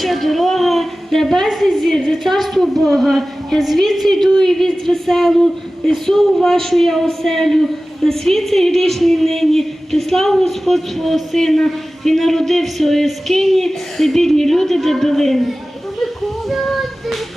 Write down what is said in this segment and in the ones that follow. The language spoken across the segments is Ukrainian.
Тече дорога, небесний зір, за царство Бога. Я звідси йду і від веселу, несу у вашу я оселю. На світ цей грішний нині прислав Господь свого сина. Він народився у яскині, де бідні люди, де.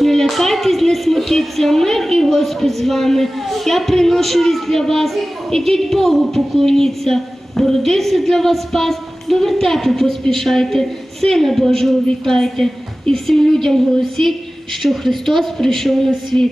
Не лякайтесь, не смутіться, мир і Господь з вами. Я приношу вість для вас, ідіть Богу поклоніться, бо родився для вас спас, до вертепу поспішайте, Сина Божого вітайте, і всім людям голосіть, що Христос прийшов на світ.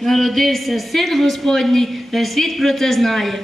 Народився син Господній, весь світ про це знає.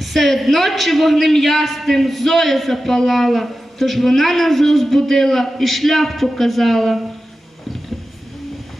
Серед ночі вогнем ясним зоря запалала, тож вона нас розбудила і шлях показала.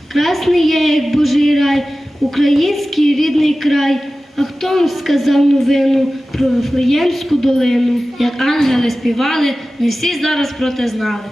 Красний є, як Божий рай, український рідний край. А хто вам сказав новину про Вифлеємську долину? Як ангели співали, не всі зараз про те знали.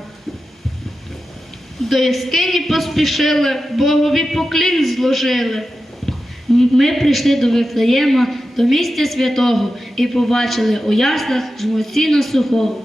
До яскині поспішили, Богові поклін зложили. Ми прийшли до Вифлеєма, до місця святого, і побачили у яслах жмуціна сухого.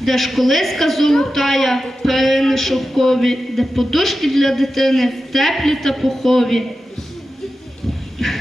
Де ж колиска золотая, перини шовкові, де подушки для дитини теплі та пухові.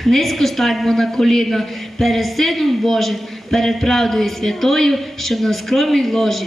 Низько станьмо на коліна перед Сином Божим, перед правдою святою, що на скромній ложі.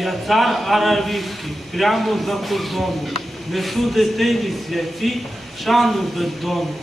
Я цар Аравійський, прямо за кордону, несу дитині святі, шану бездонну.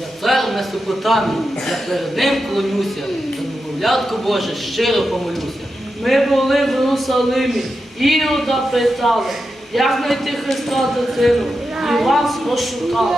Я цар Месопотамії, я перед ним клонюся, за немовлятко Боже щиро помолюся. Ми були в Єрусалимі, Іуда питали, як знайти Христа дитину, і вас розшукали.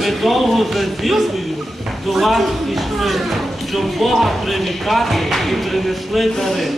Ми довго за зіркою до вас пішли, щоб Бога привітати і принесли дари.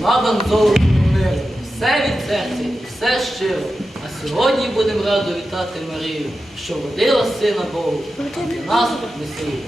Ладан золотому миру, все від серця і все щиро. А сьогодні будемо радо вітати Марію, що родила сина Богу, а для нас Месію.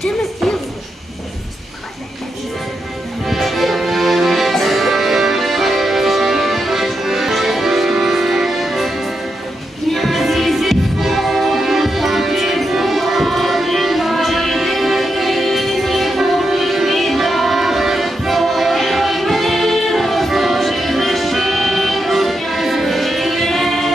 Князі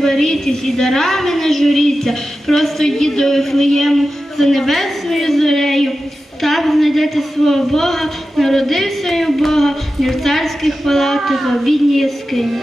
борітесь і дарами не журіться, просто дідові до Вифлеєму за небесною зорею. Так знайдете свого Бога, народився у Бога, не в царських палатах, а в бідній яскині.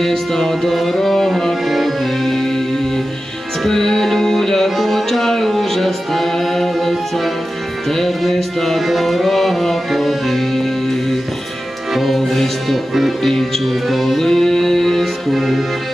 Терниста дорога ходи. Спилюля хоча уже стелиться, терниста дорога ходи. Колись то у іншу колиску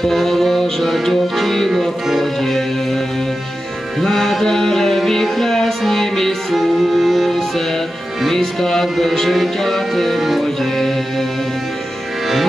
положать тіло твоє, на дереві хреснім Ісусе, скарби життя ти моє,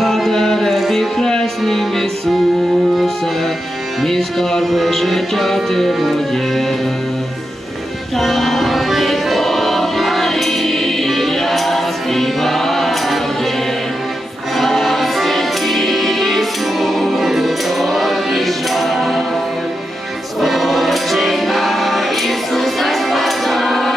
на дереві хреснім Ісусе, мій скарби життя ти моє.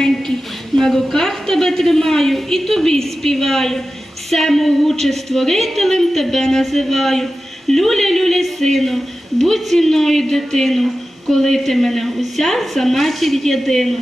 Дорогенький, на руках тебе тримаю і тобі співаю. Все могуче створителем тебе називаю. Люля, люля, сину, будь зі мною дитину, коли ти мене узяв за матір єдину.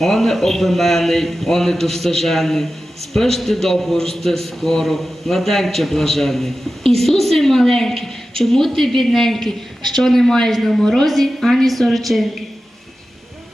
Оне обимений, оне достожений, спиш ти довго рости скоро, младенче блажений. Ісусе маленький, чому ти бідненький, що не маєш на морозі ані сорочинки?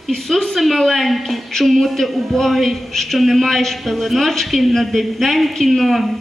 Ісусе маленький, чому ти убогий, що не маєш пеленочки на дрібненькі ноги?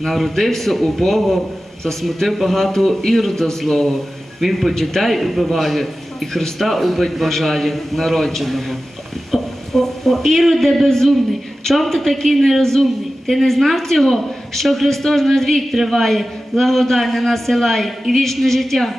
Народився у Бога, засмутив багатого ірода злого. Він по дітей убиває і Христа убить бажає, народженого. О, о, о Іроде безумний, чом ти такий нерозумний? Ти не знав цього, що Христос над вік триває, благодать не насилає і вічне життя.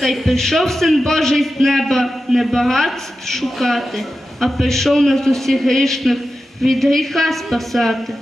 Та й прийшов син Божий з неба не багатств шукати, а прийшов нас усіх грішних від гріха спасати.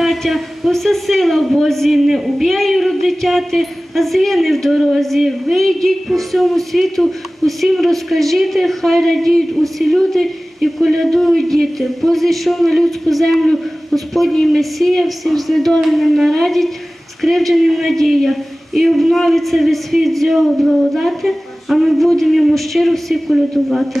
Браття, бо сила в Бозі, не уб'є юру дитяти, а згине в дорозі. Ви йдіть по всьому світу, усім розкажіть, хай радіють усі люди і колядують діти. Позійшов на людську землю Господній Месія, всім знедоленим нарадіть, скривдженим надія, і обновиться весь світ з його благодати, а ми будемо йому щиро всі колядувати.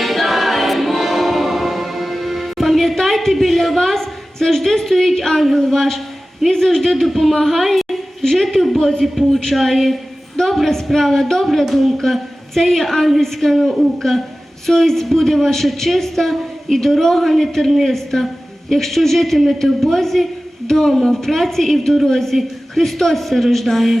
завжди стоїть ангел ваш, він завжди допомагає, жити в Бозі поучає. Добра справа, добра думка, це є ангельська наука. Совість буде ваша чиста і дорога не терниста. Якщо житимете в Бозі, вдома, в праці і в дорозі, Христос се рождає.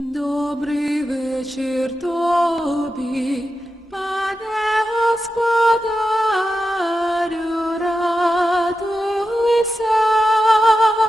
Добрий вечір тобі, пане господарю. радуйся,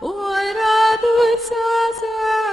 ой, радуйся, земля.